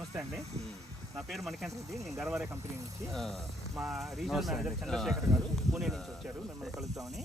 నమస్తే అండి. నా పేరు మణికాంత్ రెడ్డి నేను గర్వారే కంపెనీ నుంచి. మా రీజనల్ మేనేజర్ చంద్రశేఖర్ గారు పూణే నుంచి వచ్చారు. మిమ్మల్ని కలుద్దామని.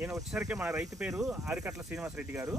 ఈయన వచ్చేసరికి మా రైతు పేరు ఆరికట్ల శ్రీనివాస్ రెడ్డి గారు.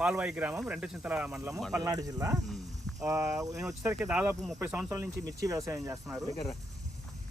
పాల్వాయి గ్రామం రెండు చింతల మండలము పల్నాడు జిల్లా. ఆ, ఈయన వచ్చేసరికి దాదాపు ముప్పై సంవత్సరాల నుంచి మిర్చి వ్యవసాయం చేస్తున్నారు.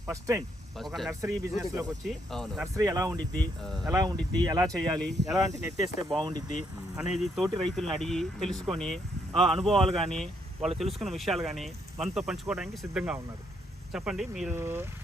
ఫస్ట్ టైం ఒక నర్సరీ బిజినెస్లోకి వచ్చి. నర్సరీ ఎలా ఉండిద్ది ఎలా ఉండిద్ది ఎలా చేయాలి ఎలా అంటే నెట్టేస్తే బాగుండిద్ది అనేది తోటి రైతులను అడిగి తెలుసుకొని ఆ అనుభవాలు కానీ వాళ్ళు తెలుసుకున్న విషయాలు కానీ మనతో పంచుకోవడానికి సిద్ధంగా ఉన్నారు. చెప్పండి మీరు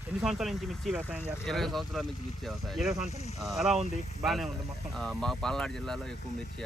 ఎన్ని సంవత్సరాల నుంచి మిర్చి వ్యవసాయం చేస్తారు ఇరవై సంవత్సరాల నుంచి మిర్చి వ్యవసాయం. ఇరవై సంవత్సరాలు ఎలా ఉంది? బాగానే ఉంది మొత్తం. మా పల్నాడు జిల్లాలో ఎక్కువ మిర్చి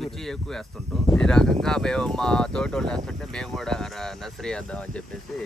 మిర్చి ఎక్కువ వేస్తుంటాం. ఈ రకంగా మేము మా తోట వాళ్ళు వేస్తుంటే మేము కూడా నర్సరీ వేద్దాం అని చెప్పేసి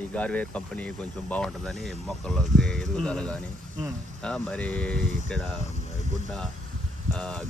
ఈ గార్వేర్ కంపెనీ కొంచెం బాగుంటుందని మొక్కల్లోకి ఎదుగుదల కానీ మరి ఇక్కడ గుడ్డ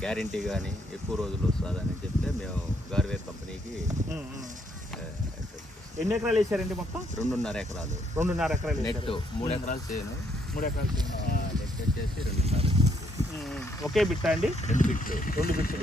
గ్యారంటీ కానీ ఎక్కువ రోజులు వస్తుందని చెప్తే మేము గార్వేర్ కంపెనీకి ఎన్ని ఎకరాలు వేసారండి మొత్తం? రెండున్నర ఎకరాలు. రెండున్నర ఎకరాలు నెట్ మూడు ఎకరాలు చేయను. మూడు ఎకరాలు. నెట్ వచ్చేసి రెండున్నర. ఒకే బిట్టా అండి? రెండు బిట్లు. రెండు బిట్లు.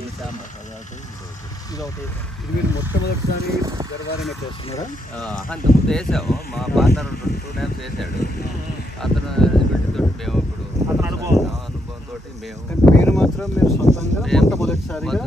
ఇది ఒకటి. మీరు మొట్టమొదటిసారి గర్వారం చేస్తున్నారా ఆ, అంతకుముందు వేసాము. మా రెండు టూ టైమ్స్ వేసాడు. అతని అనుభవం. ఆ అనుభవంతో మేము కానీ మీరు సొంతంగా మొట్టమొదటిసారిగా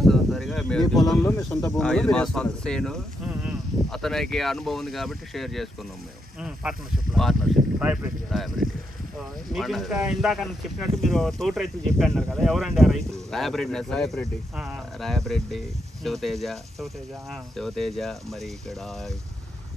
మీ పొలంలో మీ సొంత భూమిలో. సొంత సేను. అతనికి అనుభవం ఉంది కాబట్టి షేర్ చేసుకున్నాం మేము. పార్ట్నర్షిప్ రాయపరెడ్డి మీకు ఇంకా ఇందాక చెప్పినట్టు మీరు తోటి రైతులు చెప్పన్నారు కదా ఎవరండి ఆ రైతు? రాయబరెడ్డి నర్సరీ రాయపరెడ్డి ఆ, రాయబరెడ్డి శివతేజ ఆ, శివతేజ మరి ఇక్కడ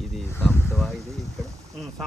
ఇది సాంబశివ ఇది ఇక్కడ.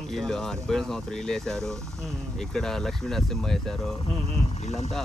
వీళ్ళు పోయిన సంవత్సరం వీళ్ళు వేశారు. ఉమ్, ఇక్కడ లక్ష్మీ నరసింహ వేశారు. ఉమ్, ఉమ్. వీళ్ళంతా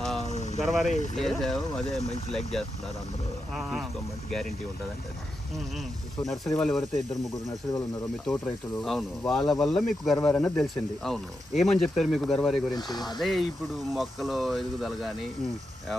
గర్వారే వేసావు అదే మంచి లైక్ చేస్తున్నారు అందరూ. తీసుకోమంటే గ్యారంటీ ఉంటుంది అంటే ఉమ్, ఉమ్. సో నర్సరీ వాళ్ళు ఎవరైతే ఇద్దరు ముగ్గురు నర్సరీ వాళ్ళు ఉన్నారో మీ తోట రైతులు అవును. వాళ్ళ వల్ల మీకు గర్వారి అనేది తెలిసింది. అవును. ఏమని చెప్పారు మీకు గర్వారి గురించి? అదే ఇప్పుడు మొక్కలు ఎదుగుదల కానీ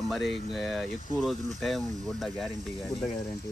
మరి ఎక్కువ రోజులు టైం గుడ్డ గ్యారంటీ కానీ గుడ్డ గ్యారంటీ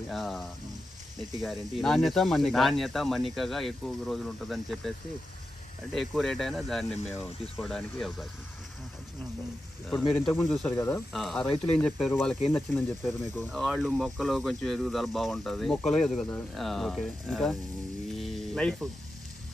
నెట్టి గ్యారంటీ నాణ్యత మన్నిక. నాణ్యత మన్నికగా ఎక్కువ రోజులు ఉంటుందని చెప్పేసి అంటే ఎక్కువ రేట్ అయినా దాన్ని మేము తీసుకోవడానికి అవకాశం. ఇప్పుడు మీరు ఇంతకుముందు చూసారు కదా ఆ. రైతులు ఏం చెప్పారు? వాళ్ళకి ఏం నచ్చిందని చెప్పారు మీకు? వాళ్ళు మొక్కలు కొంచెం ఎదుగుదల బాగుంటుంది. మొక్కలో ఎదు కదా ఓకే. ఇంకా? లైఫ్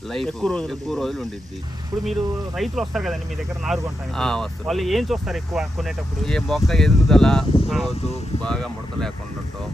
లైఫ్ ఎక్కువ రోజులు ఎక్కువ రోజులు ఉండిద్ది. ఇప్పుడు మీరు రైతులు వస్తారు కదండి మీ దగ్గర నారు కొంటానికి. వాళ్ళు ఏం చూస్తారు ఎక్కువ కొనేటప్పుడు? ఏ మొక్క ఎదుగుదల రోజు బాగా ముడత లేకుండా ఉంటాం.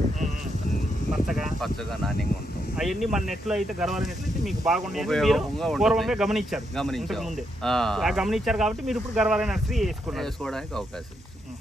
పచ్చగా? పచ్చగా నాణ్యంగా ఉంటాం. అవన్నీ మన నెట్లో అయితే నెట్లో అయితే మీకు ఉంటుంది. పూర్వంగా గమనించారు. ఇంతకు గమనించాం ముందే గమనించారు కాబట్టి మీరు ఇప్పుడు గర్వారి నర్సరీ వేసుకున్నారు. వేసుకోవడానికి అవకాశం.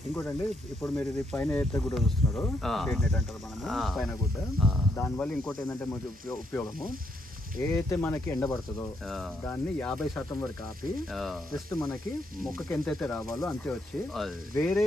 ఇంకోటండి ఇప్పుడు మీరు ఇది పైన అయితే గుడ్డ చూస్తున్నారో. అంటారు మనము. పైన గుడ్డ. దానివల్ల ఇంకోటి ఏంటంటే మనకి ఉపయో- ఉపయోగము. ఏదైతే మనకి ఎండ పడుతుందో ఆ, దాన్ని యాభై శాతం వరకు ఆపి జస్ట్ మనకి మొక్కకి ఎంతైతే రావాలో అంతే వచ్చి. వేరే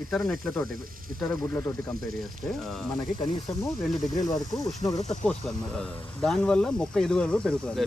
ఇతర నెట్లతోటి ఇతర గుడ్లతోటి కంపేర్ చేస్తే మనకి కనీసము రెండు డిగ్రీల వరకు ఉష్ణోగ్రత తక్కువ వస్తుంది అనమాట దానివల్ల మొక్క ఎదుగుదల పెరుగుతుంది.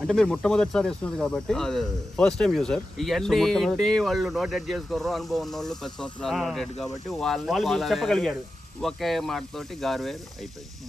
అంటే మీరు మొట్టమొదటిసారి వేస్తున్నారు కాబట్టి. ఫస్ట్ టైం యూజర్ ఇవన్నీ వాళ్ళు నోటెడ్ చేసుకోరు అనుభవం ఉన్న వాళ్ళు పది సంవత్సరాలు నోటెడ్ కాబట్టి వాళ్ళని వాళ్ళు చెప్పగలిగారు. ఒకే మాటతోటి గారువేరు అయిపోయింది.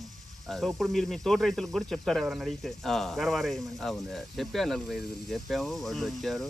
సో ఇప్పుడు మీరు మీ తోటి రైతులకు కూడా చెప్తారు ఎవరైనా అడిగితే. ఆ, గర్వారే వేయమని అవును చెప్పాను నలుగురు ఐదుగురికి చెప్పాము. వాళ్ళు వచ్చారు.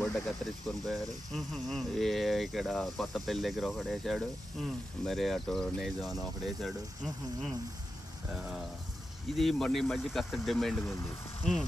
గొడ్డ కత్తిరించుకొని పోయారు. ఇక్కడ కొత్త పెళ్ళి దగ్గర ఒకడు వేసాడు మరి అటు నేజాన్ ఒకడు వేసాడు ఇది మొన్న ఈ మధ్య కాస్త డిమాండ్గా ఉంది.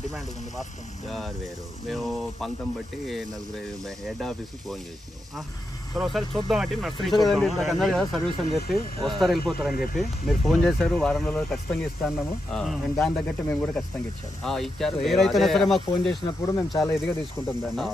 డిమాండ్ ఉంది వాస్తవం. గారువేరు మేము పంతం బట్టి నలుగురు ఐదు హెడ్ ఆఫీస్కి ఫోన్ చేసినాం. సరే ఒకసారి చూద్దాం అంటే నర్సరీ చూసారు కదండి, చూద్దాం. ఇందాక అన్నారు కదా సర్వీస్ అని చెప్పి వస్తారు వెళ్ళిపోతారని చెప్పి. మీరు ఫోన్ చేశారు వారం రోజులు ఖచ్చితంగా ఇస్తాము నేను దాని తగ్గట్టు మేము కూడా ఖచ్చితంగా ఇచ్చాము. ఆ, ఇచ్చారు. ఏ రైతైనా సరే మాకు ఫోన్ చేసినప్పుడు మేము చాలా ఇదిగా తీసుకుంటాం దాన్ని.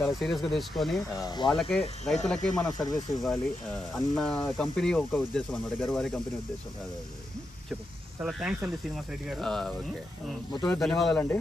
చాలా సీరియస్గా తీసుకొని వాళ్ళకే రైతులకే మనం సర్వీస్ ఇవ్వాలి అన్న కంపెనీ ఒక ఉద్దేశం అన్నమాట గర్వారి కంపెనీ ఉద్దేశం. చాలా థ్యాంక్స్ అండి శ్రీనివాస్ రెడ్డి గారు. ఆ, ఓకే. మొత్తం మీద ధన్యవాదాలండి.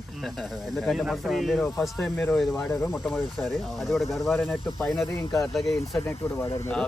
ఎందుకంటే మొత్తం మీరు ఫస్ట్ టైం మీరు ఇది వాడారు మొట్టమొదటిసారి. అది కూడా గర్వారి నెట్ పైనది ఇంకా అట్లాగే ఇన్సర్ట్ నెట్ కూడా వాడారు మీరు.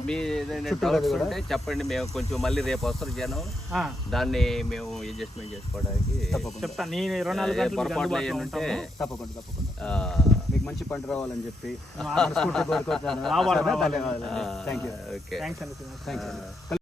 చెప్పండి మేము కొంచెం మళ్ళీ రేపు వస్తారు జనం. ఆ, దాన్ని మేము అడ్జస్ట్మెంట్ చేసుకోవడానికి చెప్తాను నేను ఇరవై నాలుగు గంటలు ఏంటంటే తప్పకుండా తప్పకుండా. ఆ, మీకు మంచి పంట రావాలని చెప్పి ధన్యవాదాలు థ్యాంక్ యూ ఓకే. థ్యాంక్స్ అండి థ్యాంక్స్